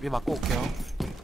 위에 맞고 올게요.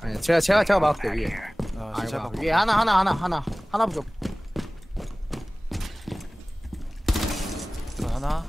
아니 제가 제가 제가 막을게 위에 아, 제가 맞고. 위에 하나 하나 하나 하나 하나 부족 그 하나.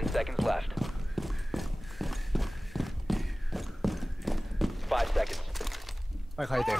10 seconds left. Five seconds. Like right there.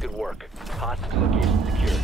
Good work. Hostage location secured.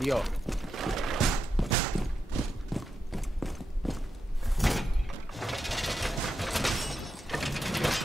Leo.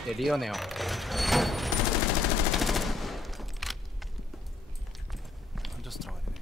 네 리어네요 혼자서 들어가야 되네.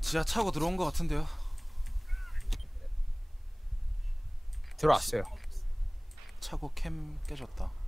지하 차고 들어온 것 같은데요. 들어왔어요 차고 cam 깨졌다.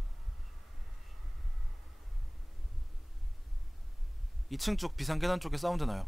2층 쪽 비상계단 쪽에 사운드 나요.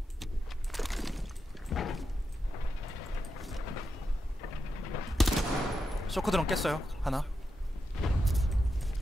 쇼크 드론 깼어요. 하나.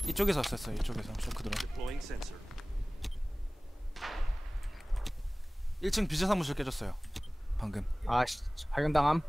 이쪽에서 썼어요. 이쪽에서 쇼크 드론. 1층 비제 사무실 깨졌어요. 방금. 아씨 발견당함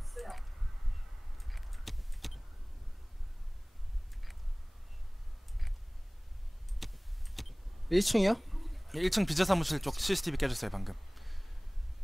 일층이요 1층 비제 사무실 쪽 CCTV 깨졌어요 방금.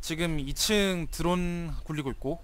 지금 2층 드론 굴리고 있고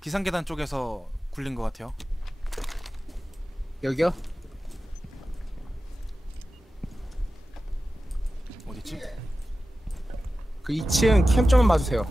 비상계단 쪽에서 굴린 것 같아요. 여기요? 어디지? 그 2층 cam 좀만 봐주세요.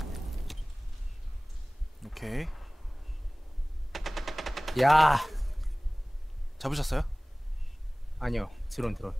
오케이. 야. 잡으셨어요? 아니요. 드론 드론.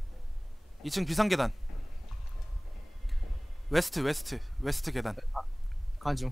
2층 비상계단 west west west 계단. 간중.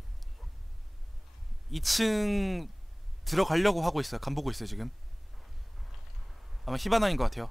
2층 들어가려고 하고 있어요. 간 보고 있어요 지금. 아마 히바나인 것 같아요.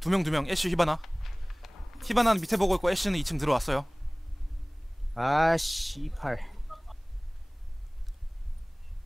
두 명 두명. 애쉬 히바나. 히바나는 밑에 보고 있고 애쉬는 2층 들어왔어요. 아 씨팔.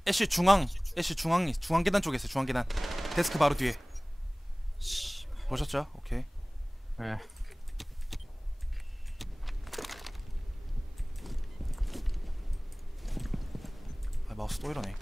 애쉬 중앙 애쉬 중앙 중앙 계단 쪽에 있어요 중앙 계단. 데스크 바로 뒤에. 씨 보셨죠? 오케이. 예. 아 마우스 또 이러네.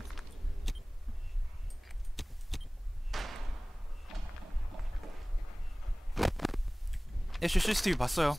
애쉬 CCTV 봤어요.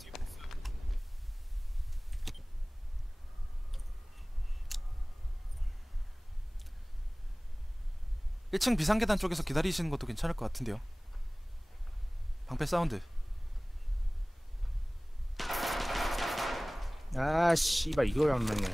일층 비상계단 쪽에서 기다리시는 것도 괜찮을 것 같은데요. 방패 사운드. 아 씨발 이걸 안 맞네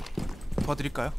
도와드릴까요?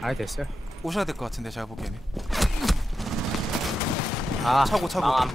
아이 됐어요 오셔야 될 것 같은데 제가 보기에는 아 차고 차고 망함.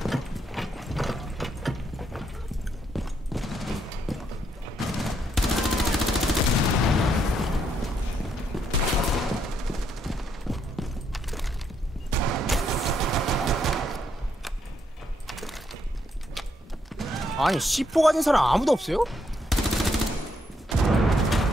아니 C4 가진 사람 아무도 없어요?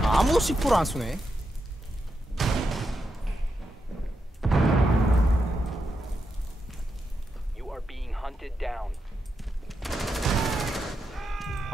아무도 C4를 안 쏘네 hunted down.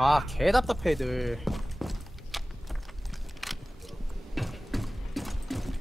아 개 답답해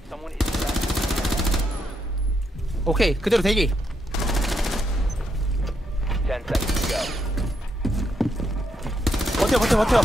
Someone is trapped. 오케이 그대로 대기 Ten seconds to go. 버텨 버텨 버텨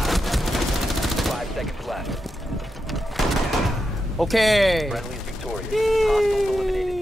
Five seconds left. 오케이 Friendly is victorious. Hostiles eliminated.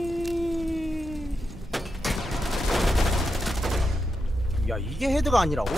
야 이게 헤드가 아니라고?